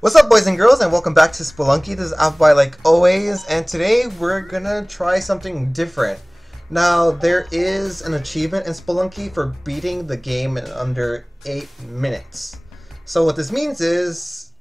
What's up boys and girls and welcome back to Spelunky. This is AppleByte like always and today we're gonna try something different. Now there is an achievement in Spelunky for beating the game in under 8 minutes. So what this means is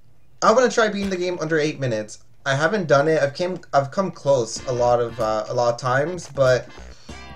I'm gonna try beating the game under 8 minutes. I haven't done it, I've came I've come close a lot of uh, a lot of times, but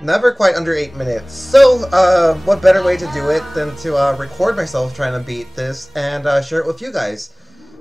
never quite under 8 minutes. So uh, what better way to do it than to uh, record myself trying to beat this and uh, share it with you guys.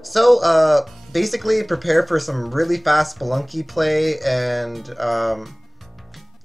So, uh, basically prepare for some really fast Spelunky play and, um,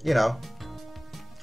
you know,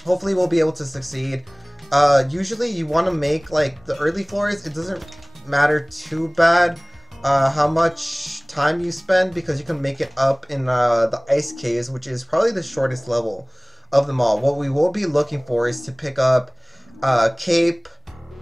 hopefully we'll be able to succeed. Uh, usually you want to make, like, the early floors, it doesn't matter too bad uh, how much time you spend because you can make it up in uh, the Ice Caves, which is probably the shortest level of them all. What we will be looking for is to pick up uh, Cape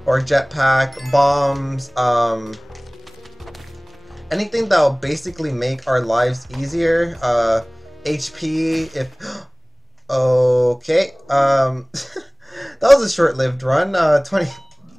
or Jetpack, Bombs, um, anything that will basically make our lives easier. Uh, HP, if... okay, um... that was a short-lived run, uh, 20...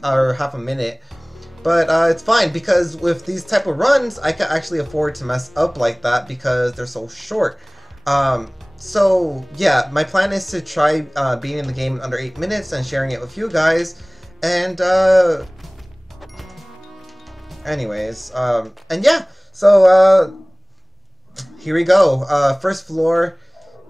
or half a minute. But uh, it's fine, because with these type of runs, I can actually afford to mess up like that because they're so short. Um, so, yeah, my plan is to try uh, being in the game in under 8 minutes and sharing it with you guys. And, uh, anyways, um, and yeah, so, uh, here we go. Uh, first floor,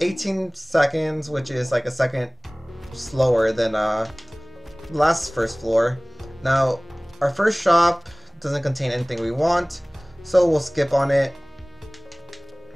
18 seconds, which is like a second slower than, uh, last first floor. Now, our first shop doesn't contain anything we want, so we'll skip on it.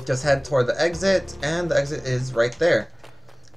Just head toward the exit, and the exit is right there.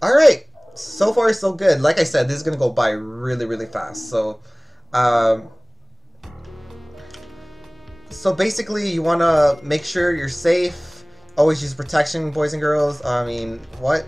Alright, so far so good. Like I said, this is going to go by really, really fast, so, um, so basically, you want to make sure you're safe. Always use protection, boys and girls. I mean, what?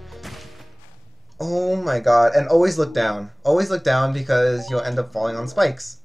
Oh my god. And always look down. Always look down because you'll end up falling on spikes.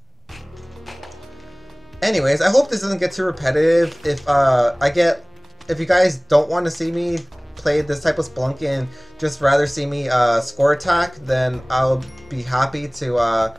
Anyways, I hope this doesn't get too repetitive. If uh, I get... If you guys don't want to see me play this type of Spelunky and just rather see me uh, score attack, then I'll be happy to... Uh,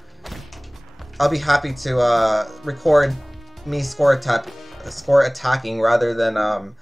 I'll be happy to uh, record me score attack, score attacking rather than um,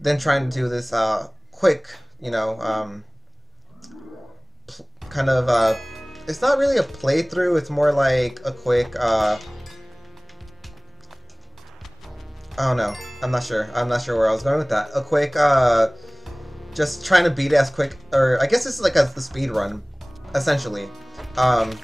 than trying to do this uh, quick, you know, um, kind of. Uh, it's not really a playthrough. It's more like a quick. Uh, I don't know. I'm not sure. I'm not sure where I was going with that. A quick, uh, just trying to beat as quick, or I guess this is like a the speed run, essentially. Um,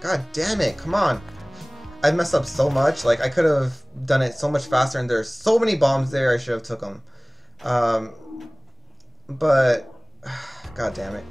God damn it! Come on. I messed up so much. Like, I could have done it so much faster, and there's so many bombs there, I should have took them. Um, but, god damn it.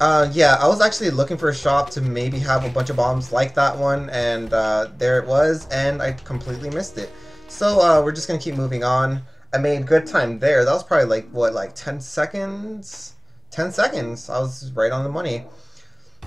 Uh, yeah, I was actually looking for a shop to maybe have a bunch of bombs like that one, and uh, there it was, and I completely missed it. So, uh, we're just gonna keep moving on. I made good time there. That was probably like, what, like 10 seconds? 10 seconds. I was right on the money.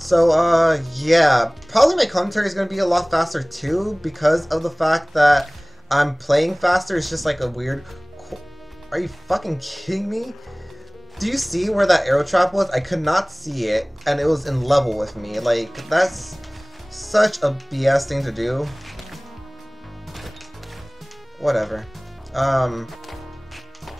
So, uh, yeah, probably my commentary is going to be a lot faster too because of the fact that I'm playing faster. It's just like a weird... Are you fucking kidding me? Do you see where that arrow trap was? I could not see it, and it was in level with me. Like, that's such a BS thing to do. Whatever. Um,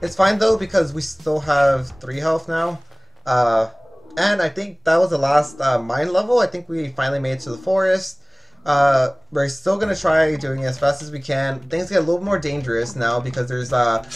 it's fine though because we still have 3 health now. Uh, and I think that was the last uh, mine level. I think we finally made it to the forest. Uh, we're still going to try doing it as fast as we can. Things get a little more dangerous now because there's uh,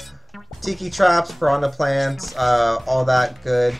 tiki traps, piranha plants, uh, all that good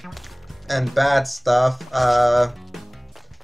and bad stuff. Uh,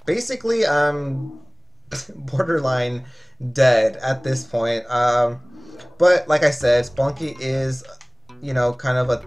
basically, I'm borderline dead at this point. Um, but like I said, Spelunky is, you know, kind of a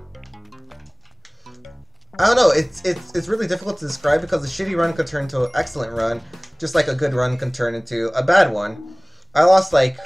I don't know, it's it's it's really difficult to describe because a shitty run could turn into an excellent run, just like a good run can turn into a bad one. I lost like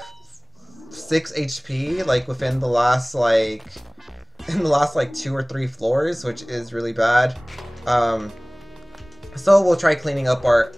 six HP like within the last like in the last like two or three floors, which is really bad. Um, so we'll try cleaning up our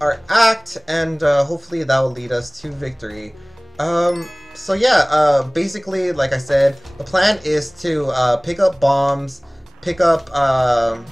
our act, and uh, hopefully that will lead us to victory. Um, so yeah, uh, basically, like I said, the plan is to uh, pick up bombs, pick up uh,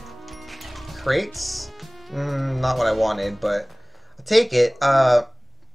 crates. Mm, not what I wanted, but I'll take it. Uh,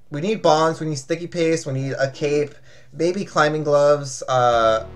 we need bombs, we need sticky paste, we need a cape, maybe climbing gloves. Uh,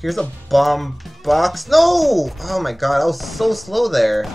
here's a bomb box. No! Oh my god, I was so slow there.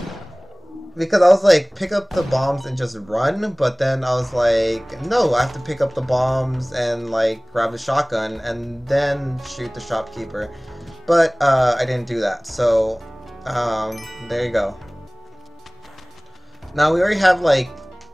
Because I was like, pick up the bombs and just run, but then I was like, no, I have to pick up the bombs and like grab the shotgun and then shoot the shopkeeper. But uh, I didn't do that, so um, there you go. Now we already have like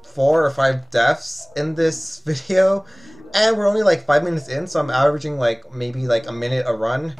four or five deaths in this video, and we're only like five minutes in, so I'm averaging like maybe like a minute a run,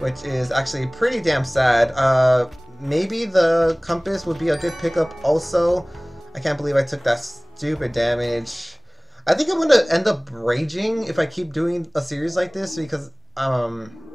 which is actually pretty damn sad. Uh, maybe the compass would be a good pickup also. I can't believe I took that stupid damage. I think I'm gonna end up raging if I keep doing a series like this because um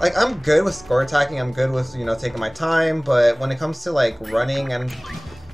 like I'm good with score attacking, I'm good with, you know, taking my time, but when it comes to like running and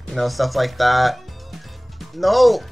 you know, stuff like that. No!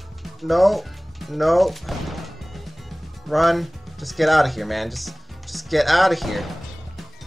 No! No! Run. Just get out of here, man. Just just get out of here.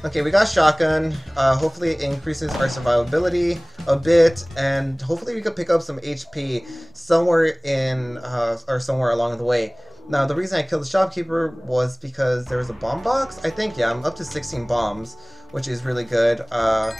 Okay, we got shotgun. Uh, hopefully it increases our survivability a bit, and hopefully we could pick up some HP somewhere in, uh, or somewhere along the way. Now, the reason I killed the shopkeeper was because there was a bomb box. I think, yeah, I'm up to 16 bombs, which is really good, uh,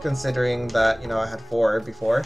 considering that, you know, I had four before.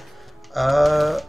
Uh,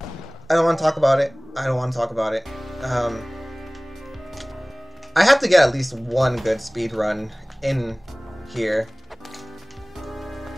I don't want to talk about it. I don't want to talk about it. Um, I have to get at least one good speed run in here.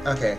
Okay.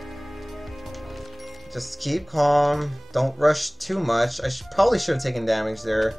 Just keep calm. Don't rush too much. I probably should have taken damage there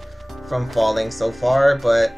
from falling so far, but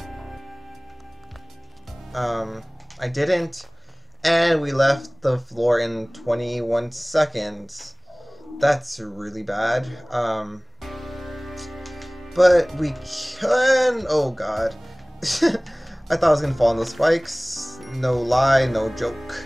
um, I didn't. And we left the floor in 21 seconds. That's really bad. Um, but we can... Oh, God. I thought I was gonna fall on those spikes. No lie, no joke.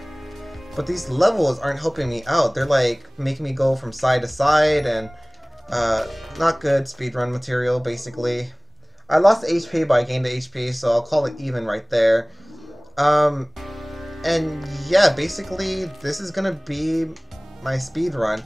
But these levels aren't helping me out. They're like making me go from side to side and uh, not good speedrun material, basically. I lost HP, but I gained the HP, so I'll call it even right there. Um, and yeah, basically, this is gonna be my speed run.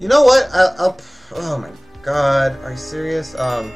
You know what? I, will Oh my god, are you serious? Um,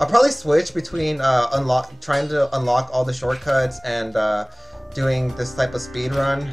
I'll probably switch between uh, unlock, trying to unlock all the shortcuts and uh, doing this type of speed run,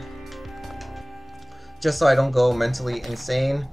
just so I don't go mentally insane.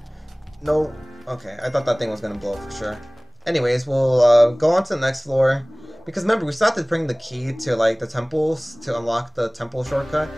No, okay, I thought that thing was gonna blow up for sure. Anyways, we'll uh, go on to the next floor. Because remember, we still have to bring the key to like the temples to unlock the temple shortcut.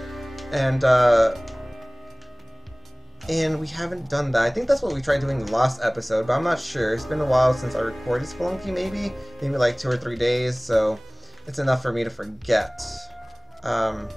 And uh, and we haven't done that. I think that's what we tried doing last episode, but I'm not sure. It's been a while since I recorded Spelunky, maybe? Maybe like two or three days, so it's enough for me to forget. Um,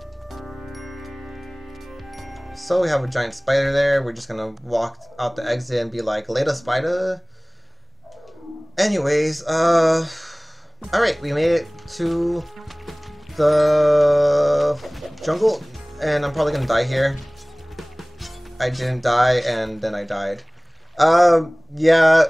so we have a giant spider there. We're just gonna walk out the exit and be like, later spider. Anyways, uh, alright, we made it to the jungle, and I'm probably gonna die here. I didn't die, and then I died. Um, yeah,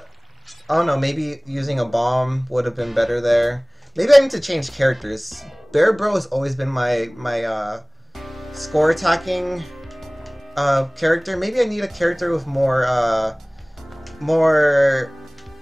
I don't know, maybe using a bomb would have been better there. Maybe I need to change characters. Bear Bro has always been my, my, uh, score attacking, uh, character. Maybe I need a character with more, uh, more,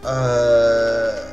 uh,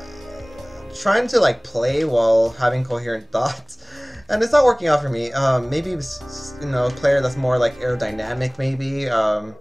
trying to, like, play while having coherent thoughts and it's not working out for me. Um, maybe you know, a player that's more like aerodynamic, maybe. Um,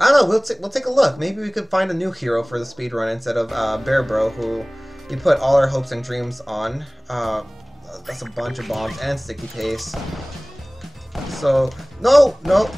I don't know. We'll we'll take a look. Maybe we could find a new hero for the speed run instead of uh, Bear Bro, who we put all our hopes and dreams on. Uh, that's a bunch of bombs and sticky paste. So no, no,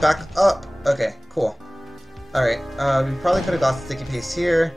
back up. Okay, cool. All right. Uh, we probably could have got sticky paste here.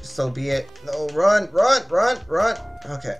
So be it. No, run, run, run, run. Okay.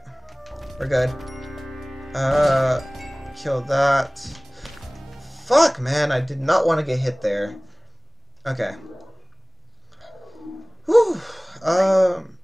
We're good. Uh, kill that. Fuck, man, I did not want to get hit there. Okay. Whew. Um,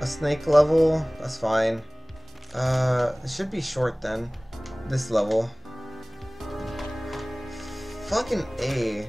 a snake level, that's fine. Uh, it should be short then. This level. Fucking A.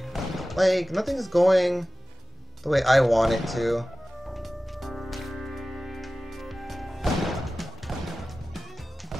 Like, nothing's going the way I want it to.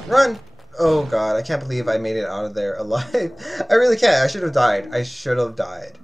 Run! Oh god, I can't believe I made it out of there alive. I really can't. I should have died. I should have died.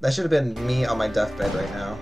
That should have been me on my deathbed right now.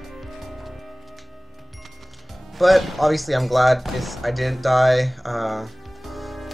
But obviously I'm glad I didn't die. Uh,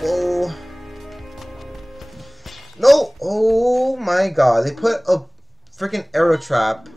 whoa. No! Oh my god, they put a freaking arrow trap.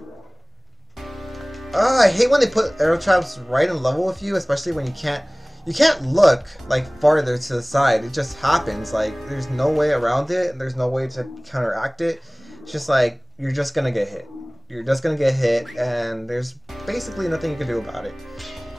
Uh, I hate when they put arrow traps right in level with you, especially when you can't you can't look like farther to the side. It just happens. Like there's no way around it, and there's no way to counteract it. It's just like you're just gonna get hit. You're just gonna get hit, and there's basically nothing you can do about it.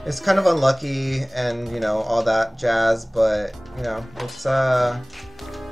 It's kind of unlucky, and you know all that jazz, but you know it's uh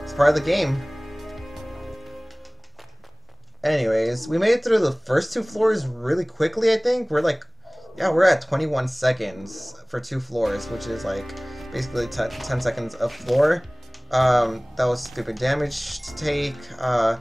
it's part of the game. Anyways, we made it through the first two floors really quickly. I think we're like yeah, we're at 21 seconds for two floors, which is like basically 10 seconds a floor. Um, that was stupid damage to take. Uh,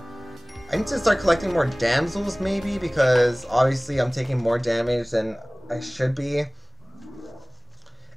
I need to start collecting more damsels maybe because obviously I'm taking more damage than I should be.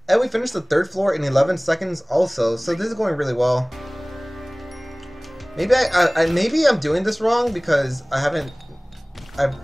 And we finished the third floor in 11 seconds also, so this is going really well. Maybe I, I, I maybe I'm doing this wrong because I haven't I've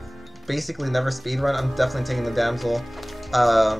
basically never speedrun. I'm definitely taking the damsel. Uh,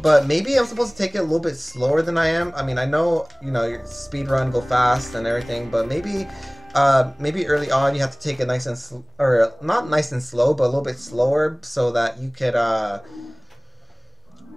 but maybe I'm supposed to take it a little bit slower than I am. I mean, I know, you know, speedrun, go fast and everything, but maybe uh, maybe early on you have to take it nice and or not nice and slow, but a little bit slower so that you could uh,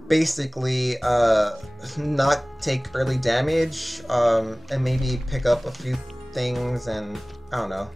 basically uh, not take early damage um, and maybe pick up a few things and I don't know.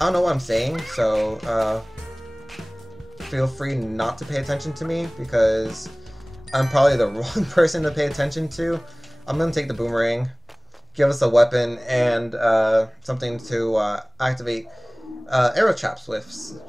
I don't know what I'm saying, so uh, feel free not to pay attention to me because I'm probably the wrong person to pay attention to. I'm gonna take the boomerang, give us a weapon and uh, something to uh, activate uh, arrow traps with,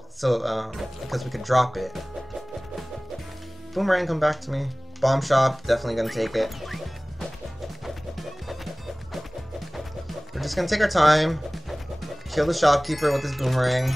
so um, because we can drop it. Boomerang, come back to me. Bomb shop, definitely gonna take it. We're just gonna take our time, kill the shopkeeper with his boomerang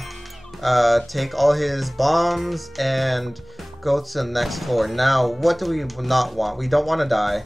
uh, take all his bombs and go to the next floor. Now, what do we not want? We don't want to die.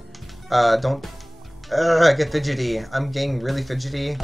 Uh, don't... Get fidgety. I'm getting really fidgety.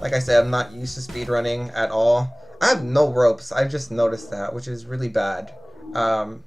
Like I said, I'm not used to speedrunning at all. I have no ropes. I've just noticed that, which is really bad. Um,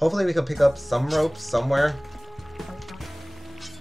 hopefully we can pick up some ropes somewhere.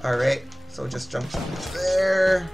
Alright, so just jump there.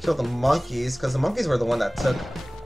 Kill the monkeys, because the monkeys were the one that took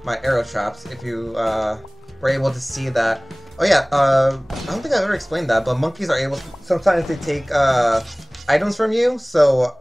my arrow traps, if you uh, were able to see that. Oh yeah, uh, I don't think I've ever explained that, but monkeys are able to, sometimes they take uh, items from you, so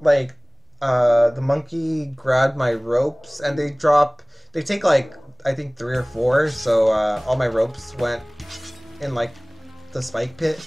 like uh, the monkey grabbed my ropes and they drop, they take like, I think three or four, so uh, all my ropes went in like the spike pit.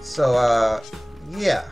So uh, yeah.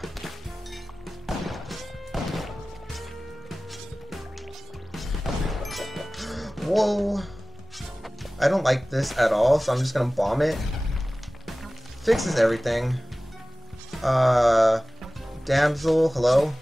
Whoa. I don't like this at all, so I'm just gonna bomb it. Fixes everything. Uh, damsel, hello?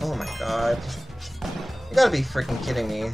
Oh my god. You gotta be freaking kidding me.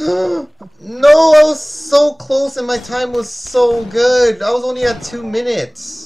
no, I was so close and my time was so good. I was only at two minutes.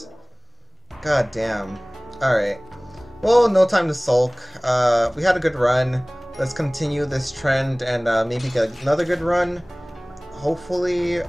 God damn. Alright. Well, no time to sulk. Uh, we had a good run. Let's continue this trend and uh, maybe get another good run. Hopefully.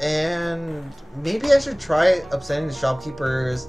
And maybe I should try upsetting the shopkeepers,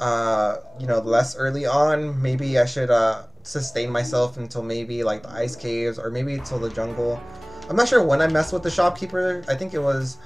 uh, you know, less early on. Maybe I should uh, sustain myself until maybe like the ice caves or maybe until the jungle. I'm not sure when I messed with the shopkeeper. I think it was...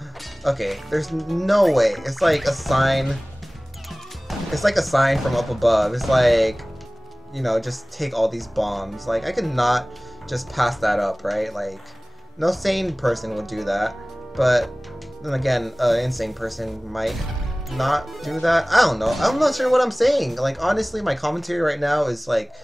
Okay, there's no way. It's like a sign it's like a sign from up above. It's like, you know, just take all these bombs. Like, I could not just pass that up, right? Like, no sane person would do that. But then again, an insane person might not do that. I don't know. I'm not sure what I'm saying. Like, honestly, my commentary right now is, like,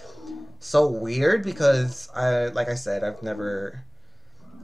so weird because, I, like I said, I've never...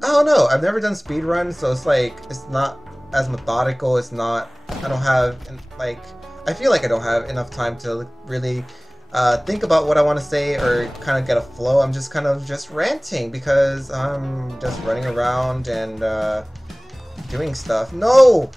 I don't know. I've never done speed runs, so it's like, it's not as methodical. It's not... I don't have, like I feel like I don't have enough time to really uh, think about what I want to say or kind of get a flow. I'm just kind of just ranting because I'm just running around and uh, doing stuff. No!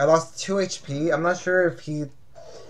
I lost 2 HP. I'm not sure if he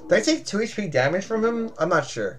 Did I take 2 HP damage from him? I'm not sure.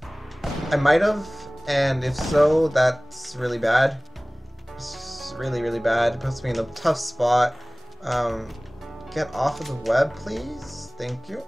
I might have, and if so, that's really bad. It's really, really bad. It puts me in a tough spot. Um, get off of the web, please. Thank you.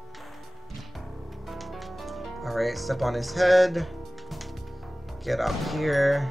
Alright, step on his head. Get up here.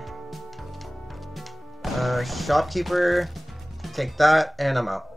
Uh, shopkeeper. Take that, and I'm out.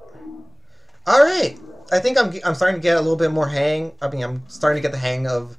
Alright! I think I'm, I'm starting to get a little bit more hang. I mean, I'm starting to get the hang of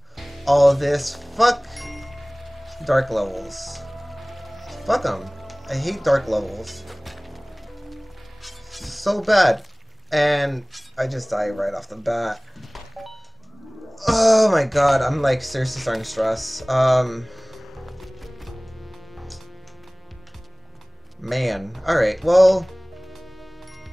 all of this. Fuck dark levels. Fuck them. I hate dark levels. So bad. And I just die right off the bat. Oh my god, I'm like seriously starting to stress. Um... Man. Alright, well...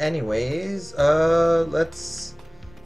Anyways, uh, let's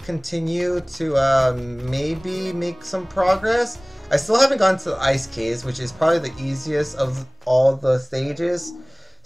continue to, uh, maybe make some progress. I still haven't gone to the Ice Caves, which is probably the easiest of all the stages.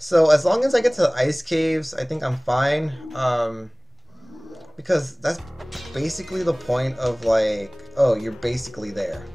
So as long as I get to the Ice Caves, I think I'm fine. Um, because that's basically the point of, like, oh, you're basically there.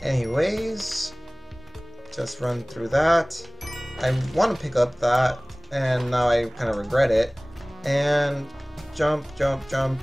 Anyways, just run through that. I want to pick up that, and now I kind of regret it. And jump, jump, jump,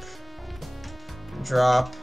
drop,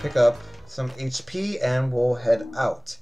pick up some HP, and we'll head out.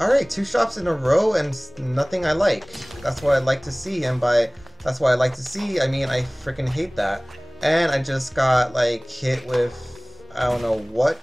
Alright, two shops in a row and nothing I like. That's what I like to see, and by that's what I like to see, I mean I freaking hate that. And I just got like hit with I don't know what.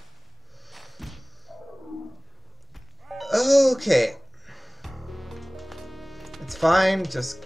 Okay. It's fine, just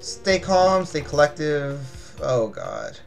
stay calm, stay collective. Oh god.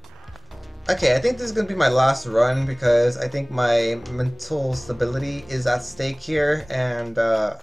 Okay, I think this is going to be my last run because I think my mental stability is at stake here and uh,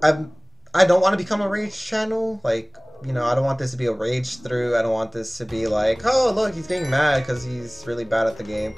I'm I don't want to become a rage channel. Like, you know, I don't want this to be a rage through. I don't want this to be like, oh, look, he's getting mad because he's really bad at the game.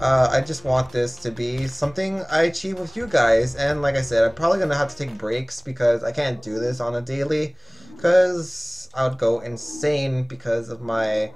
Uh, I just want this to be something I achieve with you guys. And like I said, I'm probably going to have to take breaks because I can't do this on a daily. Because I would go insane because of my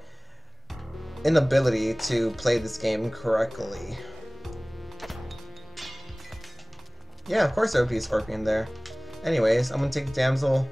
inability to play this game correctly. Yeah, of course there would be a scorpion there. Anyways, I'm gonna take damsel.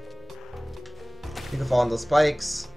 You can fall on those spikes.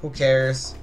Who cares?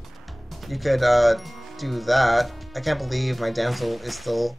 You could uh, do that. I can't believe my damsel is still...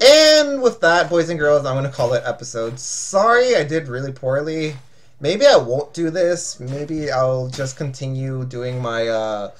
And with that, boys and girls, I'm to call it episode. Sorry I did really poorly. Maybe I won't do this. Maybe I'll just continue doing my, uh,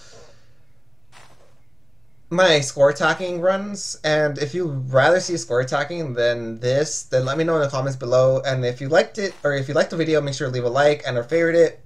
my score attacking runs. And if you'd rather see score attacking than this, then let me know in the comments below. And if you liked it, or if you liked the video, make sure to leave a like and or favorite it.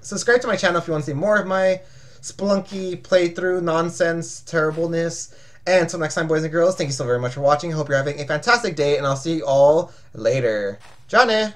Subscribe to my channel if you want to see more of my Spelunky playthrough nonsense, terribleness. And until next time, boys and girls, thank you so very much for watching. I hope you're having a fantastic day, and I'll see you all later. Johnny!